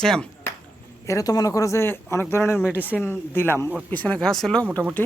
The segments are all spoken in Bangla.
শ্যাম এরা তো মনে করো যে অনেক ধরনের মেডিসিন দিলাম। ওর পিছনে ঘাস ছিল মোটামুটি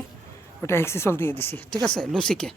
ওটা হেক্সিসল দিয়ে দিছি ঠিক আছে? লুসিকে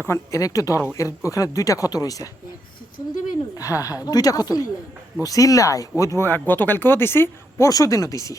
এখন এর একটু ধরো এর ওখানে দুইটা ক্ষত রয়েছে। হ্যাঁ হ্যাঁ দুইটা ক্ষত। সিল্লাই ওই গতকালকেও দিছি পরশু দিনও দিছি।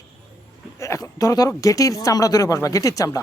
এখন ধরো ধরো গেটির চামড়া ধরে পারবা গেটির চামড়া।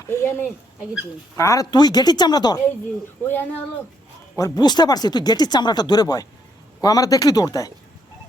আর তুই গেটির চামড়া ধর। ওই ওর বুঝতে পারছি তুই গেটির চামড়াটা ধরে বয়। ও আমার দেখলি দৌড় দেয়।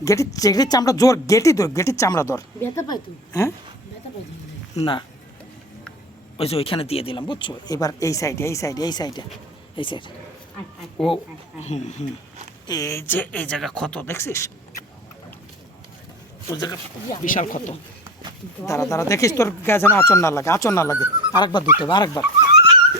গেটির গেটির চামড়া জোর গেটি ধর গেটির চামড়া ধর। ব্যথা পাই তুই হ্যাঁ? ব্যথা পাই না। ওই যে ওইখানে দিয়ে দিলাম বুঝছ? এবার এই সাইডে এই সাইডে এই সাইডে এই সাইডে ও হুম হুম। এই যে এই জায়গা ক্ষত দেখছিস? ওই জায়গা বিশাল ক্ষত। দাঁড়া দাঁড়া দেখিস তোর গায়ে যেন আচর না লাগে আচর না লাগে। আরেকবার দিতে হবে আরেকবার।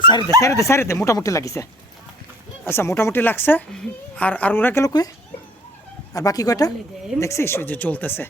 সারি দে সারি দে সারি দে মোটামুটি লাগিছে। আচ্ছা মোটামুটি লাগছে? আর আর ওরা গেল কই? আর বাকি কয়টা? দেখছিস ওই যে চলতেছে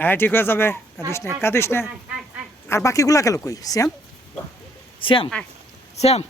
হ্যাঁ ঠিক হয়ে যাবে। কাঁদিস না কাঁদিস না। আর বাকিগুলা গেল কই? শ্যাম? শ্যাম? শ্যাম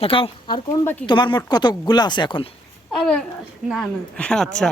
তাকাও। আর কোন বাকি তোমার মোট কতগুলা আছে এখন? আরে না না। আচ্ছা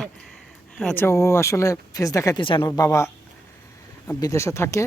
আচ্ছা ও আসলে ফেস দেখাইতে চায় ওর বাবা বিদেশে থাকে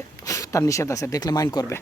তার নিষেধ আছে দেখলে মাইন্ড করবে।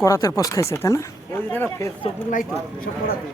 করাতের পোস্ট খাইছে তাই না? ওই যে না ফেস চোখ নাই তো সব করাতে।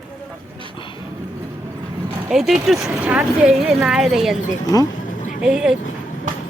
এই তো একটু ছাড় দে এই না এর এই আনতে এই এই।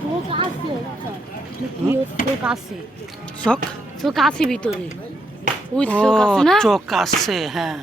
চোখ আছে চোখ আছে? চোখ? চোখ আছে ভিতরে। ওই চোখ আছে না? চোখ আছে হ্যাঁ।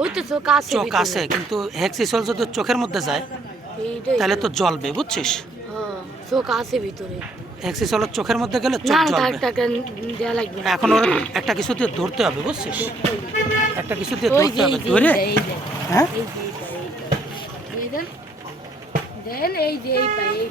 ওই তো চোখ আছে চোখ। আছে কিন্তু হেক্সিসল যদি চোখের মধ্যে যায় তাহলে তো। জ্বলবে বুঝছিস? হ্যাঁ, চোখ আছে ভিতরে। হেক্সিসল চোখের মধ্যে গেলে চোখ জ্বলবে। এখন ওর একটা কিছু দিয়ে ধরতে হবে বুঝছিস? একটা কিছু দিয়ে ধরতে হবে ধরে? হ্যাঁ এই যে, এই যে, এই দেন। দেন এই যে এই এই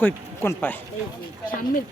কই কোন পায়? সামনের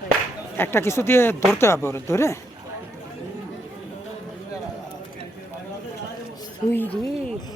একটা কিছু দিয়ে ধরতে হবে ওর ধরে। সুই রে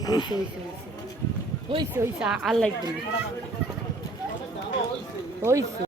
হইছে হইছে না হইছে।